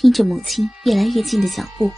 听着母亲越来越近的脚步，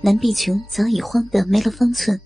蓝碧琼早已慌得没了方寸。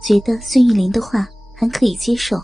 觉得孙玉玲的话还可以接受，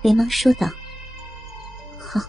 连忙说道：“好，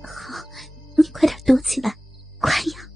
好，你快点躲起来，快呀！”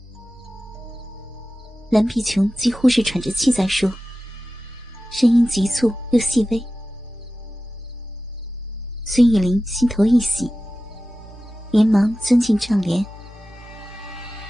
蓝碧琼几乎是喘着气在说，声音急促又细微。孙玉玲心头一喜，连忙钻进帐帘。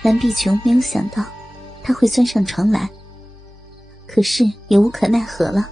蓝碧琼没有想到他会钻上床来，可是也无可奈何了。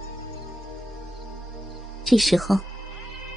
这时候，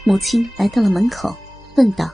母亲来到了门口，问道：“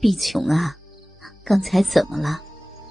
碧琼啊，刚才怎么了？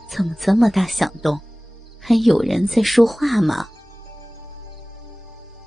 怎么这么大响动？还有人在说话吗？”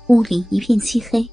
屋里一片漆黑。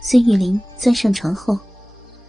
孙玉玲钻上床后，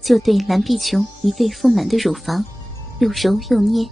就对蓝碧琼一对丰满的乳房又揉又捏，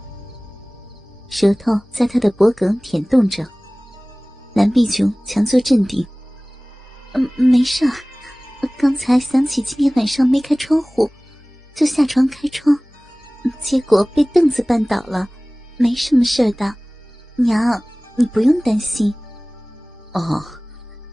舌头在他的脖颈舔动着。蓝碧琼强作镇定。嗯，没事。刚才想起今天晚上没开窗户，就下床开窗，结果被凳子绊倒了，没什么事儿的。娘，你不用担心。哦，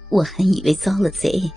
我还以为遭了贼。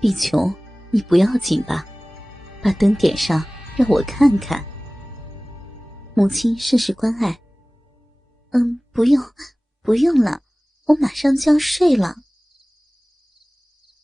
碧琼，你不要紧吧？把灯点上，让我看看。母亲甚是关爱。嗯，不用，不用了，我马上就要睡了。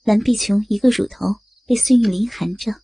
蓝碧琼一个乳头被孙玉玲含着，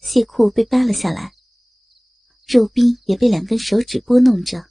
谢裤被扒了下来，肉逼也被两根手指拨弄着，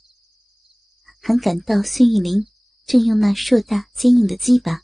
还感到孙玉玲正用那硕大坚硬的鸡巴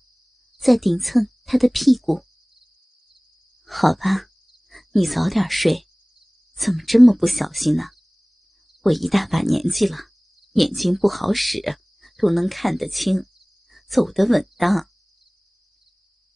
在顶蹭她的屁股。好吧，你早点睡，怎么这么不小心呢？我一大把年纪了，眼睛不好使，都能看得清，走得稳当。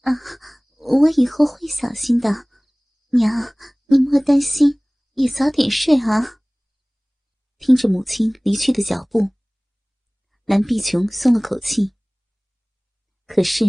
啊，我以后会小心的，娘，你莫担心，也早点睡啊。听着母亲离去的脚步，蓝碧琼松了口气。可是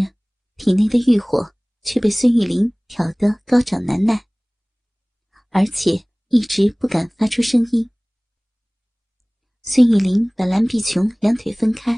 体内的欲火却被孙玉玲挑得高涨难耐，而且一直不敢发出声音。孙玉玲把蓝碧琼两腿分开，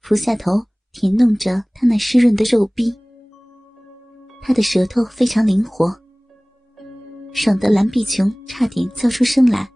俯下头舔弄着她那湿润的肉壁。他的舌头非常灵活，爽得蓝碧琼差点叫出声来。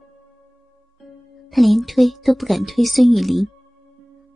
他连推都不敢推孙玉玲，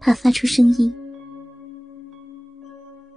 怕发出声音。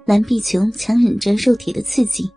蓝碧琼强忍着肉体的刺激，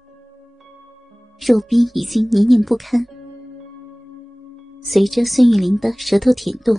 肉壁已经泥泞不堪。随着孙玉玲的舌头舔动，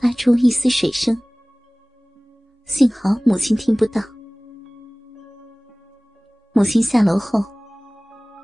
发出一丝水声。幸好母亲听不到。母亲下楼后，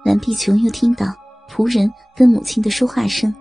蓝碧琼又听到仆人跟母亲的说话声，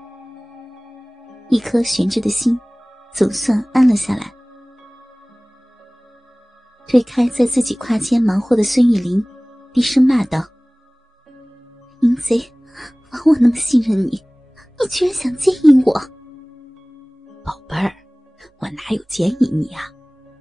一颗悬着的心总算安了下来。推开在自己胯间忙活的孙玉玲，低声骂道：“淫贼，枉我那么信任，你居然想奸淫我！宝贝儿，我哪有奸淫你啊？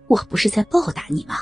我不是在报答你吗？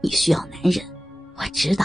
你需要男人。”我知道，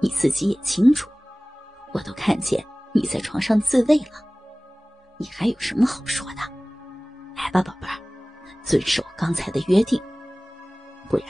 你自己也清楚，我都看见你在床上自慰了，你还有什么好说的？来吧，宝贝儿，遵守刚才的约定，不然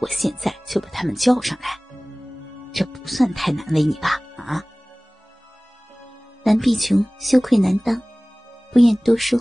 我现在就把他们叫上来。这不算太难为你吧？啊？蓝碧琼羞愧难当，不愿多说，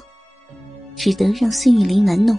只得让孙玉玲玩弄。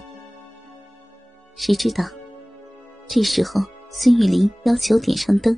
谁知道，这时候。孙玉玲要求点上灯，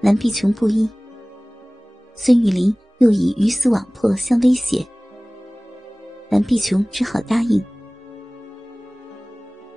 蓝碧琼不依。孙玉玲又以鱼死网破相威胁，蓝碧琼只好答应。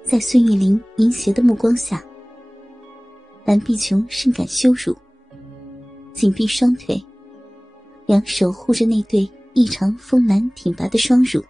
在孙玉玲淫邪的目光下，蓝碧琼甚感羞辱，紧闭双腿，两手护着那对异常丰满挺拔的双乳。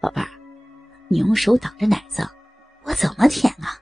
宝贝儿，你用手挡着奶子。我怎么舔啊？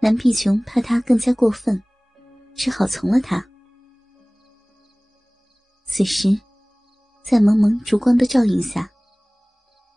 蓝碧琼怕他更加过分，只好从了他。此时，在蒙蒙烛光的照映下，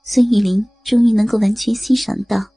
孙玉玲终于能够完全欣赏到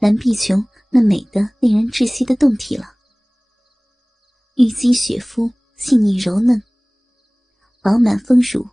蓝碧琼那美的令人窒息的胴体了。玉肌雪肤，细腻柔嫩，饱满丰乳，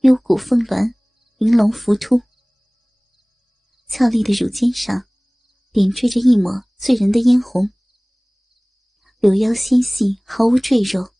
幽谷峰峦，玲珑浮凸。俏丽的乳尖上，点缀着一抹醉人的嫣红。柳腰纤细，毫无赘肉。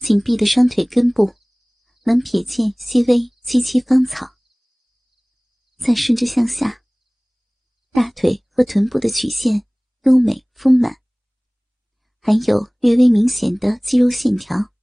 紧闭的双腿根部，能瞥见细微萋萋芳草。再顺着向下，大腿和臀部的曲线优美丰满，还有略微明显的肌肉线条，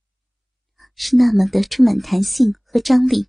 是那么的充满弹性和张力。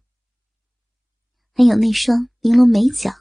还有那双玲珑美脚，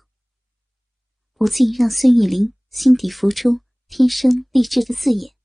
不禁让孙玉玲心底浮出天生丽质的字眼。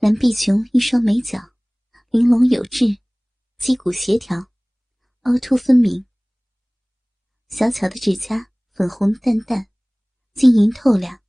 蓝碧琼一双美脚。玲珑有致，肌骨协调，凹凸分明。小巧的指甲，粉红淡淡，晶莹透亮。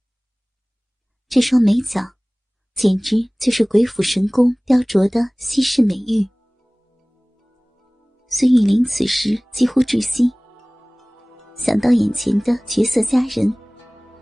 这双美脚，简直就是鬼斧神工雕琢的稀世美玉。孙玉玲此时几乎窒息，想到眼前的绝色佳人，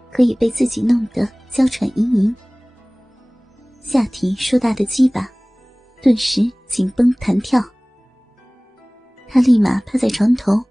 可以被自己弄得娇喘盈盈，下体硕大的鸡巴。顿时紧绷弹跳，他立马趴在床头，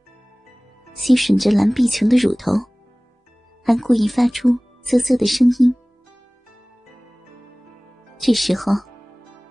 吸吮着蓝碧琼的乳头，还故意发出啧啧的声音。这时候，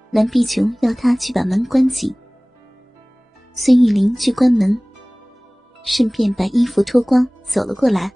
蓝碧琼要他去把门关紧。孙玉玲去关门，顺便把衣服脱光走了过来，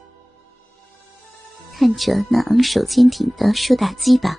看着那昂首坚挺的硕大鸡巴。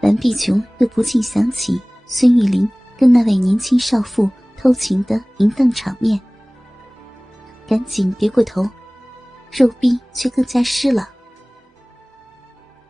蓝碧琼又不禁想起孙玉玲跟那位年轻少妇偷情的淫荡场面，赶紧别过头，肉臂却更加湿了。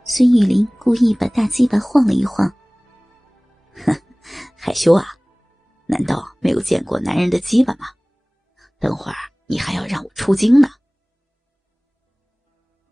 孙玉林故意把大鸡巴晃了一晃，哼，害羞啊？难道没有见过男人的鸡巴吗？等会儿你还要让我出京呢。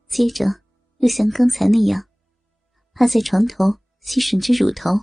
接着又像刚才那样，趴在床头。吸吮着乳头，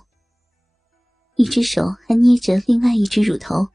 一只手还捏着另外一只乳头，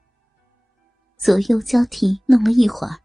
左右交替弄了一会儿。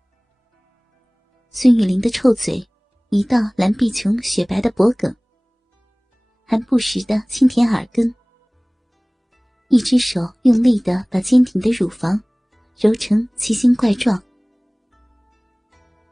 孙雨林的臭嘴移到蓝碧琼雪白的脖颈，还不时的轻舔耳根。一只手用力的把坚挺的乳房揉成奇形怪状。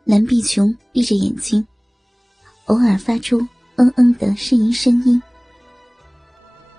蓝碧琼闭着眼睛，偶尔发出嗯嗯的呻吟声音。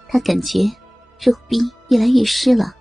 他感觉肉壁越来越湿了，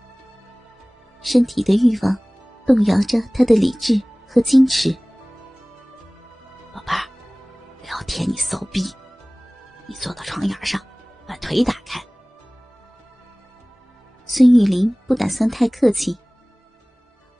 身体的欲望动摇着他的理智和矜持。宝贝儿，我要舔你骚逼，你坐到床沿上，把腿打开。孙玉林不打算太客气，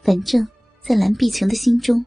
反正，在蓝碧琼的心中，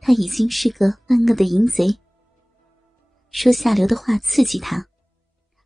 他已经是个万恶的淫贼。说下流的话刺激他，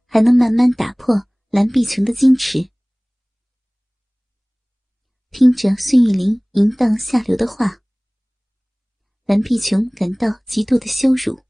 还能慢慢打破。蓝碧琼的矜持，听着孙玉玲淫荡下流的话，蓝碧琼感到极度的羞辱，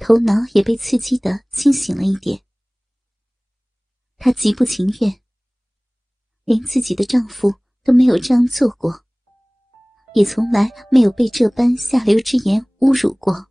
头脑也被刺激的清醒了一点。她极不情愿，连自己的丈夫都没有这样做过，也从来没有被这般下流之言侮辱过。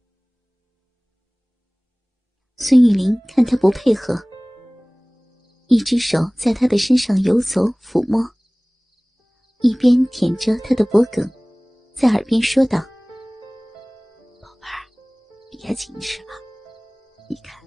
孙玉玲看他不配合。一只手在他的身上游走抚摸，一边舔着他的脖颈，在耳边说道：“，别矜持了，你看，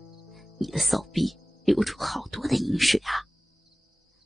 你的手臂流出好多的饮水啊。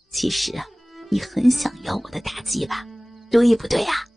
其实啊，你很想要我的大鸡吧，对不对呀？”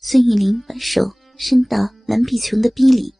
孙玉玲把手伸到蓝碧琼的逼里，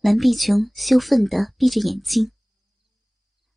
蓝碧琼羞愤的闭着眼睛。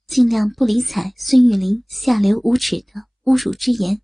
尽量不理睬孙玉玲下流无耻的侮辱之言。